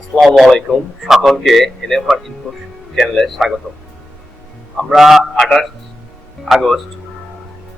আসসালামু আলাইকুম। সকলকে এনএফআর ইনফো চ্যানেলে স্বাগত আমরা আঠাশ আগস্ট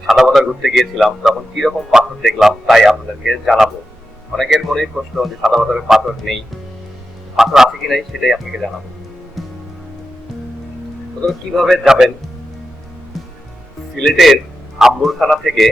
সাদাবাজার ঘুরতে গিয়েছিলাম। তখন কীরকম পাথর দেখলাম তাই আপনাদেরকে জানাব। অনেকের মনেই প্রশ্ন যে সাদাবাজারে পাথর নেই। পাথর আছে কি নাই সেটাই আপনাকে জানাব। প্রথমে কীভাবে যাবেন? সিলেটের আম্বুরখানা থেকে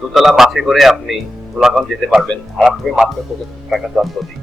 দোতলা বাসে করে আপনি গোলাগঞ্জ যেতে পারবেন। ভাড়া পড়বে মাত্র পঁচিশ টাকা যন্ত্রটি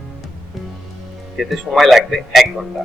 যেতে সময় লাগবে এক ঘণ্টা।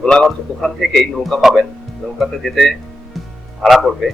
গোলাগঞ্জ ওখান থেকেই নৌকা পাবেন। নৌকাতে যেতে ভাড়া পড়বে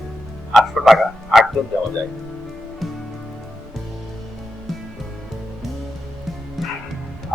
আটশো টাকা, আটজন যাওয়া যায়।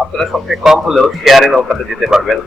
আপনারা সবচেয়ে কম হলেও শেয়ারে নৌকাতে যেতে পারবেন।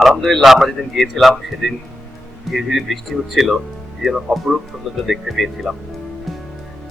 আলহামদুলিল্লাহ, আমরা যেদিন গিয়েছিলাম, সেদিন ধীরে ধীরে বৃষ্টি হচ্ছিল জন্য অপরূপ সৌন্দর্য দেখতে পেয়েছিলাম।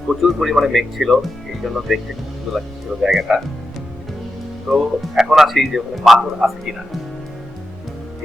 প্রচুর পরিমাণে মেঘ ছিল, এই জন্য দেখতে খুব সুন্দর লাগছিল জায়গাটা। তো এখন আসি যে ওখানে পাথর আছে কিনা।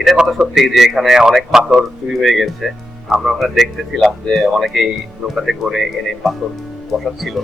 এটা কথা সত্যি যে এখানে অনেক পাথর চুরি হয়ে গেছে। আমরা ওখানে দেখতেছিলাম যে অনেকেই নৌকাতে করে এনে পাথর বসাচ্ছিল।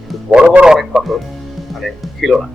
কিন্তু বড় বড় অনেক পাথর মানে ছিল না।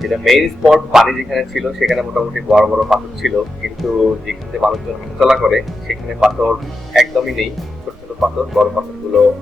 যেটা মেইন স্পট পানি যেখানে ছিল, সেখানে মোটামুটি বড় বড় পাথর ছিল। কিন্তু যেখানে মানুষজন হাঁটাচলা করে, সেখানে পাথর একদমই নেই। ছোট ছোট পাথর, বড় পাথরগুলো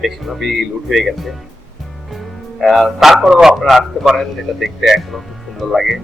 বেশিরভাগই লুট হয়ে গেছে। তারপরেও আপনারা আসতে পারেন এটা দেখতে এখনও খুব সুন্দর লাগে।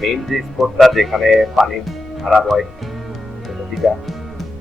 মেইন যে স্পটটা যেখানে পানি ধারা হয় নদীটা,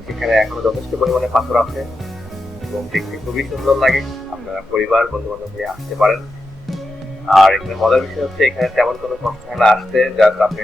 সেখানে এখনও যথেষ্ট পরিমাণে পাথর আছে এবং দেখতে খুবই সুন্দর লাগে। আপনারা পরিবার বন্ধু বান্ধব নিয়ে আসতে পারেন। আর এখানে মজার বিষয় হচ্ছে, এখানে তেমন কোনো কষ্ট হয় না আসতে জাস্ট আপনি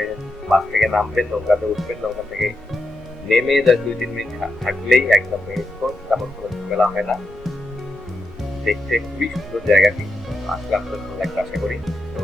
বাস থেকে নামবেন, নৌকাতে উঠবেন, নৌকা থেকে নেমে জাস্ট দুই তিন মিনিট থাকলেই একদম মেইন স্পট তেমন কোনো ঝামেলা হয় না। দেখতে খুবই সুন্দর জায়গাটি। আসলে আপনাদের ভালো লাগবে আশা করি। তো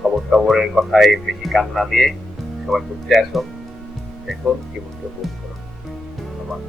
খবর টবরের কথায় বেশি কান না দিয়ে সবাই ঘুরতে আসো দেখো জীবনকে উপভোগ করো ধন্যবাদ।